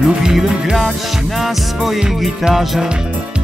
Lubiłem grać na swojej gitarze.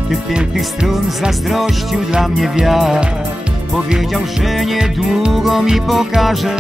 Tych pięknych strun zazdrościł dla mnie wiatr. Powiedział, że niedługo mi pokaże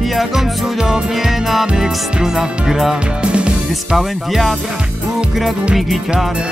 Jak on cudownie na mych strunach gra. Gdy spałem wiatr ukradł mi gitarę.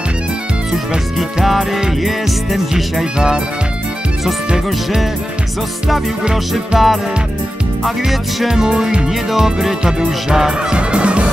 Cóż bez gitary jestem dzisiaj wart? Co z tego, że zostawił groszy parę? A wietrze mój niedobry to był żart.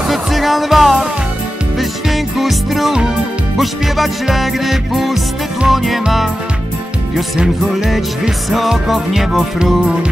Co cygan wart strun Bo śpiewać źle, gdy puste dłonie ma. Piosenko leć wysoko w niebo frun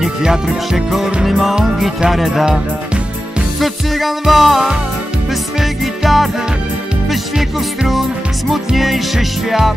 Niech wiatr przekorny mą gitarę da. Co cygan wart bez swej gitary Bez dźwięków strun smutniejszy świat.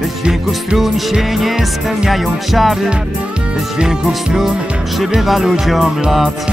Bez dźwięków strun się nie spełniają czary Bez dźwięków strun przybywa ludziom lat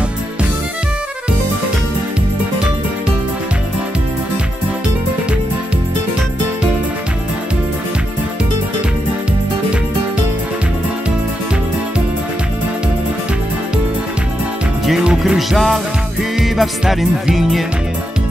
Ukrył żal? Chyba w starym winie.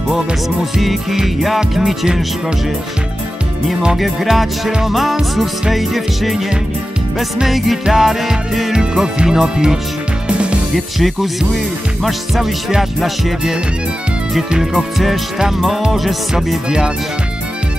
Bo bez muzyki jak mi ciężko żyć. Nie mogę grać romansów swej dziewczynie. Bez mej gitary tylko wino pić. Wietrzyku zły, masz cały świat dla siebie. Gdzie tylko chcesz, tam możesz sobie wiać.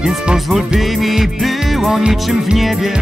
Więc pozwól, by mi było niczym w niebie.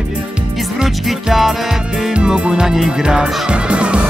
I zwróć gitarę, bym mógł na niej grać.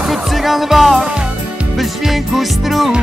To cygan wart bez dźwięku strun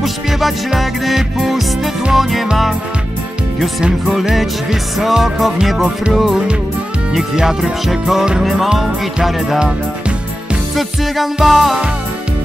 Bo śpiewać źle, gdy puste dłonie ma. Piosenko leć wysoko w niebo fruń Niech wiatr przekorny mą gitarę da. Co cygan ba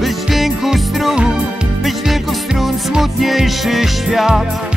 Bez dźwięku strun Bez dźwięku strun smutniejszy świat.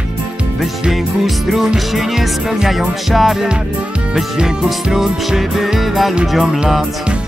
Bez dźwięku strun się nie spełniają czary Bez dźwięków strun przybywa ludziom lat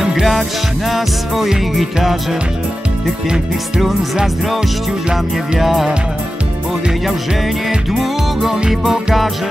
Lubiłem grać na swojej gitarze. Tych pięknych strun zazdrościł dla mnie wiatr. Powiedział, że niedługo mi pokaże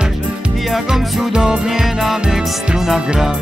Jak on cudownie na mych strunach gra.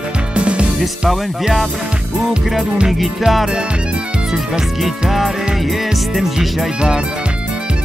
Gdy spałem wiatr ukradł mi gitarę. Cóż bez gitary jestem dzisiaj wart.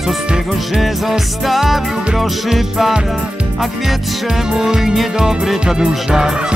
Co z tego, że zostawił groszy parę A wietrze mój niedobry to był żart.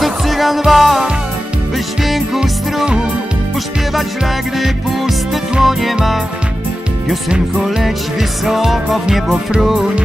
Co cygan wart bez dźwięku strun Pośpiewać źle, gdy puste dłonie ma. Piosenko leć wysoko w niebo fruń.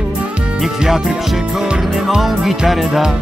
Niech wiatr przekorny mą gitarę da.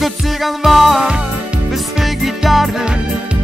Co cygan wart bez swej gitary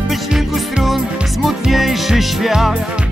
Bez dźwięku strun smutniejszy świat.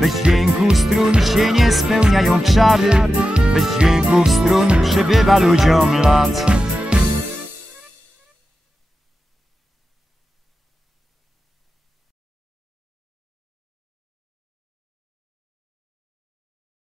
Bez dźwięku strun się nie spełniają czary Bez dźwięków strun przybywa ludziom lat